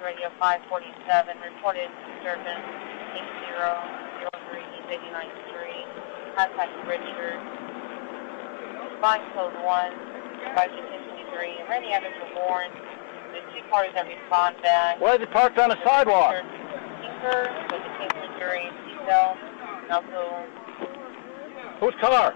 Radio 547, reported disturbance 8003 East 89th Street. Contact Richard. Respond code 1, budget 53. If any others are warned, the two parties that respond back. Why is it parked on the sidewalk? Speaker with the Kingston jury seatbelt, and also Whose car?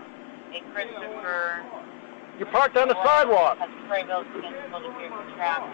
a Christopher You parked on the sidewalk. has spray built against the traffic.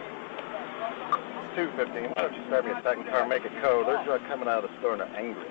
215. Why don't you start me a second car, make it code? They're just coming out of the store and they're angry.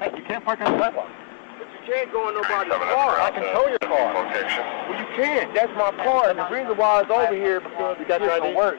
Hey, you can't park on the sidewalk. But you can't go in nobody's car. I can tow your car. Well, you can't. That's my car. And the reason why it's over here because You got your it's ID? to work.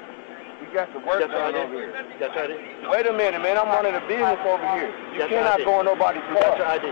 We got to work You got your done ID? over here. You got your ID? Wait a minute, man. I'm running a business over here. You got your cannot go in nobody's You got your car. ID?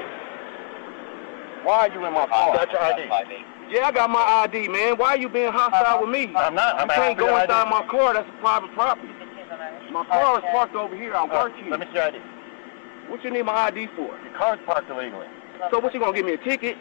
Why are you in my You car? got your ID? Yeah, I got my ID, man. Why are you being hostile with me? I'm not. I'm You can't go inside ID. my car. That's a private property. My car is parked over here. I work here. Let me see your ID. What you need my ID for? Your car's parked illegally. So what you gonna give me a ticket?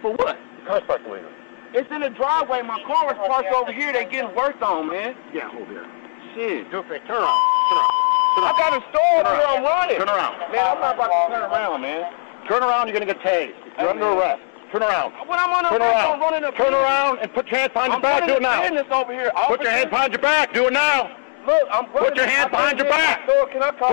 For what? Your car's parked illegally. It's in the driveway. My car is parked over here. They're getting worked on, man. Yeah, hold there. Shit. Do it for Turn around. Turn around. Turn I got a store over here. I'm running. Turn around. Man, I'm not about to turn around, man. Turn around, you're going to get tased. You're under arrest. Turn around. When I'm on the Turn around. I'm running a Turn around and put your hands behind your I'm back. Do it now. over here. Put your hands behind your back. Do it now. Look, I'm Put running your hands behind your back. Can I call?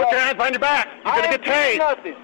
Put your hands behind your back. You're I going to ain't get tased. nothing.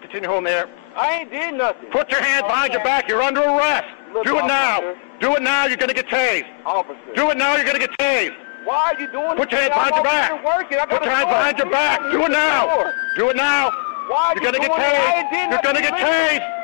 Continue holding there. I ain't did nothing. Put your hands behind your back. You're under arrest. Look, Do it now. Do it now. You're going to get tased. Officer. Do it now. You're going to get tased. Why are you doing Put this? your hands behind I'm your back. Working. I got Put your hands behind your back. Do it now. Do it now. Why are You're you to get doing this? I ain't tased. You're going to get tased.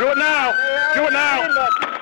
Do it now. Do it now. nothing.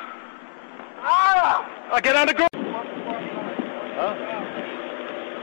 Ah! Uh, get on the group. Huh?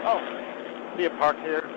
Oh. See you parked here.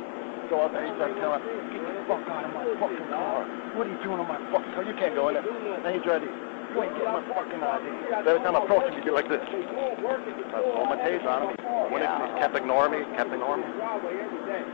Go up there. You start telling get the fuck out of my fucking car. What are you doing on my fucking car? You can't go in there. I need your ID. You ain't getting my fucking ID. Every time I approach him, you do like this. I pull my taser on him. When he he kept ignoring me, kept ignoring me.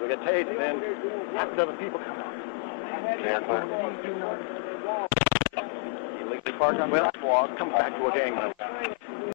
We get tased, and then half a dozen people come out. Can't parked on the sidewalk, comes back to a gang.